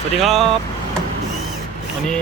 สวัสดีครับวันนี้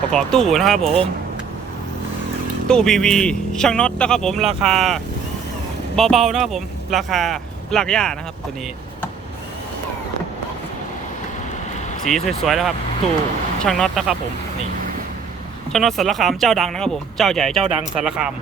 ประกอบตู้นะครับผม ตู้ BV ช่างน็อตนะครับผมราคาเบาๆนะครับผมราคาหลักย่านะครับตัวนี้ สีสวยๆนะครับ ตู้ช่างน็อตนะครับผมนี่ช่างน็อตสารคามเจ้าดังนะครับผมเจ้าใหญ่เจ้าดังสารคาม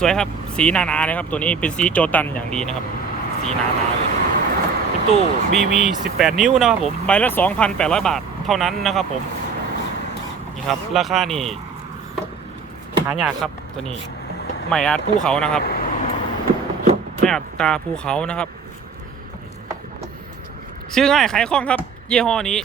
สวยๆครับ สีหนาๆเลยครับ ตัวนี้เป็นสีโจตันอย่างดีนะครับ สีหนาๆเลย ตู้ BV 18 นิ้วนะครับผมใบละ 2,800 บาทเท่านั้นนะครับผม นี่ครับ ราคานี่หายากครับตัวนี้ไม่อาจภูเขานะครับไม่อาจตาภูเขานะครับ ซื้อง่ายขายคล่องครับ ยี่ห้อนี้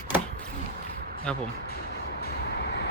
นะครับผม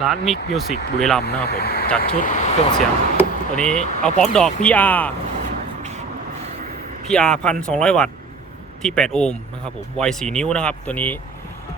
ร้านมิกมิวสิกบุรีรัมย์นะครับผม จัดชุดเครื่องเสียง ตัวนี้เอาพร้อมดอก PR PR พันสองร้อยวัตต์ ที่ 8 โอห์มนะครับผมไว4นิ้วนะครับ ตัวนี้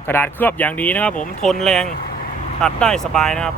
กระดาษเคลือบอย่างดีนะครับ ผมทนแรงตัดได้สบายนะครับ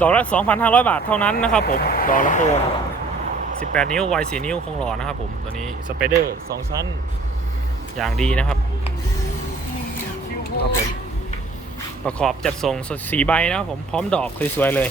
ดอกละ 2,500 บาทเท่านั้นนะครับผมดอกลำโพง18 นิ้วไว4นิ้วคงหล่อนะครับผมตัวนี้สเปเดอร์2ชั้นอย่างดีนะครับครับผมประกอบจัดส่งสีใบนะครับผมพร้อมดอกสวยๆเลย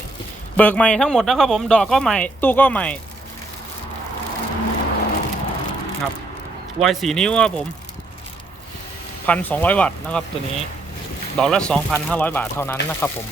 เบิกใหม่ทั้งหมดนะครับผมดอกก็ใหม่ตู้ก็ใหม่ ครับวายสีนิ้วครับผมพันสองร้อยวัตต์นะครับ ตัวนี้ดอกละสองพันห้าร้อยบาทเท่านั้นนะครับผม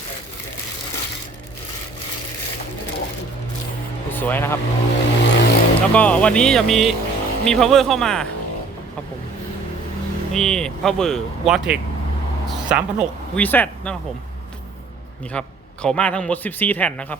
สวยนะครับ แล้วก็วันนี้จะมีมี power เข้ามาครับผมนี่ power w a t e c 3,600 VZ นะครับผม นี่ครับ เขามาทั้งหมด 14 แท่นนะครับ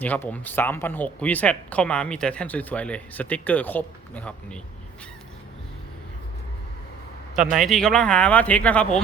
นี่ครับผม3,600 VZ เข้ามามีแต่แท่นสวยๆเลย สติกเกอร์ครบนะครับนี่ตัดไหนที่กำลังหาว่าเทคนะครับผม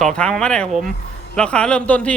สอบถามมาไม่ได้ครับผม ราคาเริ่มต้นที่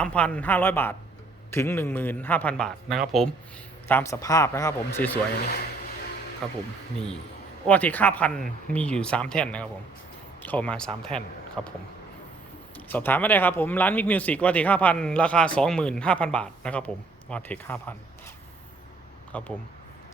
13,500บาท ถึง15,000บาทนะครับผม ตามสภาพนะครับผมสวยๆอย่างนี้ครับผมนี่ว่าเทค5,000มีอยู่3แท่นนะครับผม เข้ามา3แท่นครับผมสอบถามไม่ได้ครับผมร้านมิกมิวสิกว่าเทคห้าพันราคาสองหมื่นห้าพันบาทนะครับผม ว่าเทคห้าพันครับผม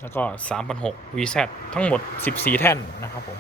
แล้วก็สามพันหกวีแซทั้งหมดสิบสี่แท่นนะครับผม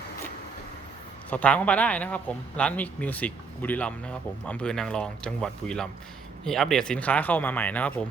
สอบถามเข้ามาได้นะครับผม ร้านมิกมิวสิกบุรีรัมย์นะครับผมอำเภอนางรองจังหวัดบุรีรัมย์นี่อัปเดตสินค้าเข้ามาใหม่นะครับผม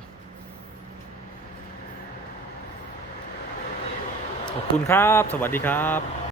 ขอบคุณครับ สวัสดีครับ